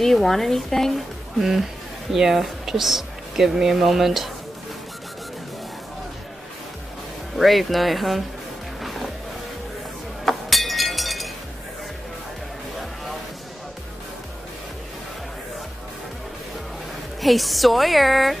Do you want anything? Hmm, yeah, just give me a moment. Rave night, huh? Hey, Sawyer!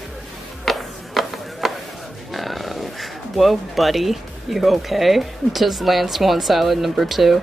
Whoa, buddy. You okay? Just Lance Swan salad number two.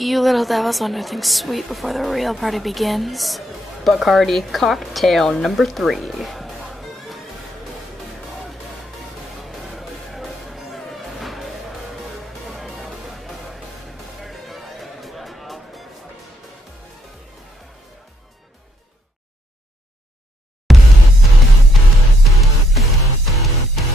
You little devils want anything sweet before the real party begins. Bacardi cocktail number three.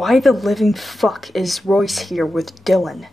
Why the living fuck is Royce here with Dylan?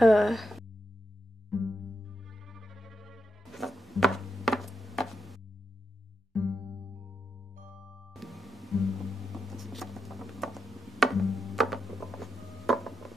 Uh.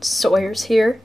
Sawyer's here?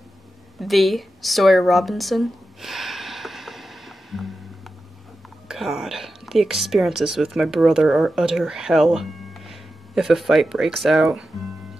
The Sawyer Robinson? God, the experiences with my brother are utter hell. If a fight breaks out,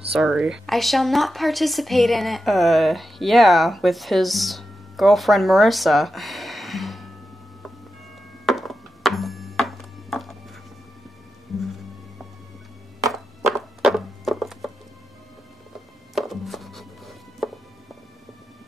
sorry. I shall not participate in it. Uh, yeah, with his girlfriend Marissa.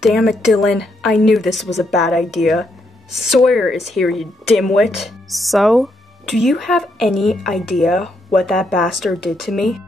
Damn it, Dylan. I knew this was a bad idea. Sawyer is here, you dimwit. So? Do you have any idea what that bastard did to me?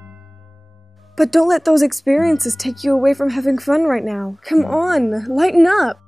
But don't let those experiences take you away from having fun right now. Come on, lighten up.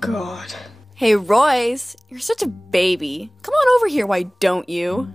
God. Hey, Royce! You're such a baby. Come on over here, why don't you?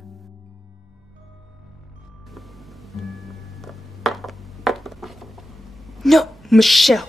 No, Michelle.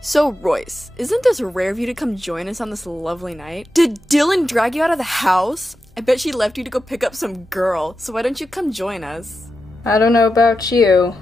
So, Royce, isn't this rare of you to come join us on this lovely night? Did Dylan drag you out of the house? I bet she left you to go pick up some girl, so why don't you come join us? I don't know about you,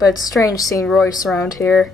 but it's strange seeing Royce around here.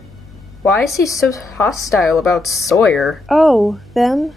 Why is he so hostile about Sawyer? Oh, them?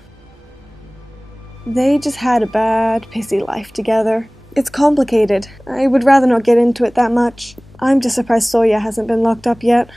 They just had a bad, pissy life together. It's complicated. I would rather not get into it that much. I'm just surprised Sawyer hasn't been locked up yet.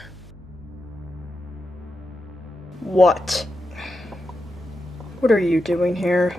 What? What are you doing here?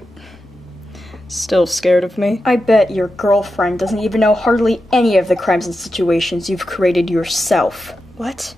Still scared of me? I bet your girlfriend doesn't even know hardly any of the crimes and situations you've created yourself. What?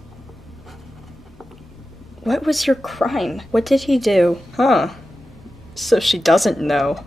What was your crime? What did he do? Huh. So she doesn't know.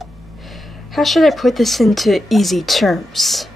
How should I put this into easy terms?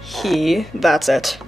He, that's it.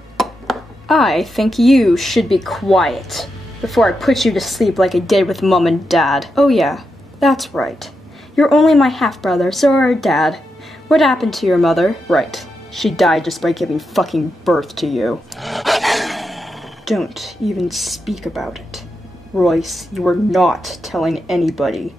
I think you should be quiet before I put you to sleep like I did with mom and dad. Oh, yeah, that's right. You're only my half brother, so are dad. What happened to your mother? Right. She died just by giving fucking birth to you. Don't even speak about it. Royce, you are not telling anybody.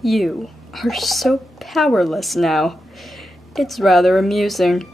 You are so powerless now. It's rather amusing.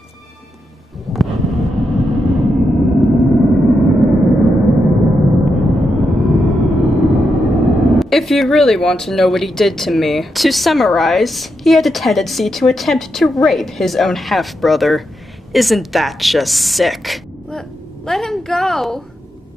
If you really want to know what he did to me, to summarize, he had a tendency to attempt to rape his own half brother. Isn't that just sick? Let, let him go.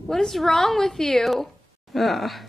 What is wrong with you? Ah,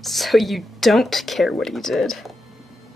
so you don't care what he did.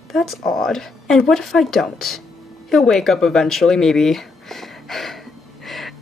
That's odd. And what if I don't? He'll wake up eventually, maybe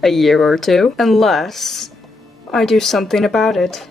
a year or two, unless I do something about it.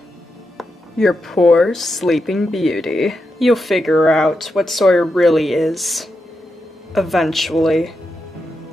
Your poor sleeping beauty. You'll figure out what Sawyer really is. Eventually.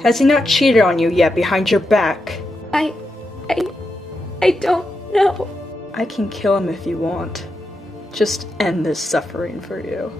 Has he not cheated on you yet behind your back? I. I. I don't know. I can kill him if you want. Just end this suffering for you.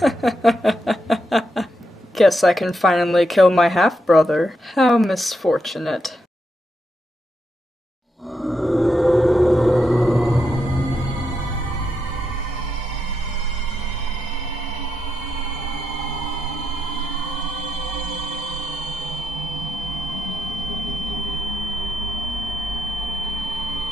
Guess I can finally kill my half brother. How misfortunate.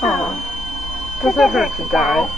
Oh. Does it hurt to die?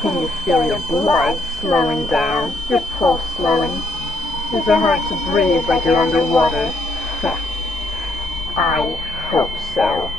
Can you feel your blood slowing down, your pulse slowing? Is it hard to breathe like you're underwater? I hope so.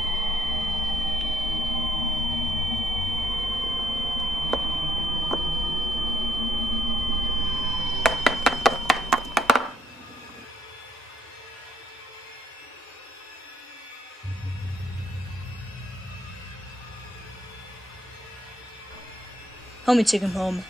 Help me take him home.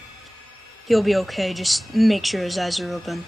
He'll be okay, just make sure his eyes are open.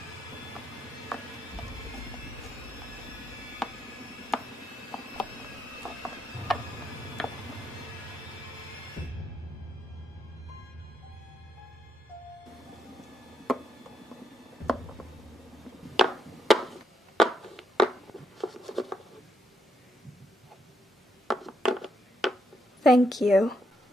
Thank you.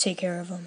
Take care of them.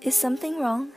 Is something wrong?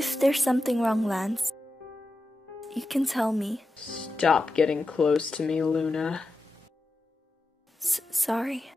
If there's something wrong, Lance, you can tell me. Stop getting close to me, Luna. S- sorry.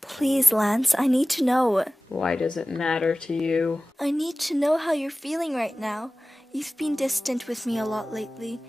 Please, Lance, I need to know. Why does it matter to you? I need to know how you're feeling right now. You've been distant with me a lot lately,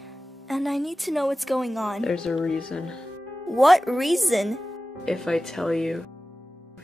and I need to know what's going on. There's a reason. What reason? If I tell you,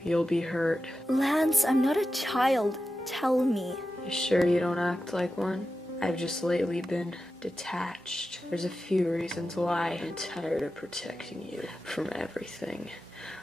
you'll be hurt. Lance, I'm not a child. Tell me. You sure you don't act like one? I've just lately been detached. There's a few reasons why. I'm tired of protecting you from everything.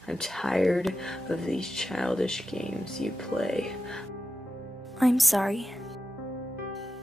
I'm tired of these childish games you play. I'm sorry.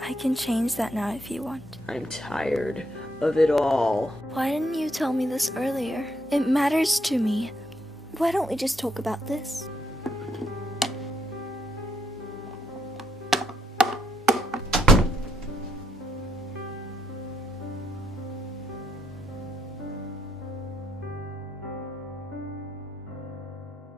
I can change that now if you want. I'm tired of it all. Why didn't you tell me this earlier? It matters to me. Why don't we just talk about this?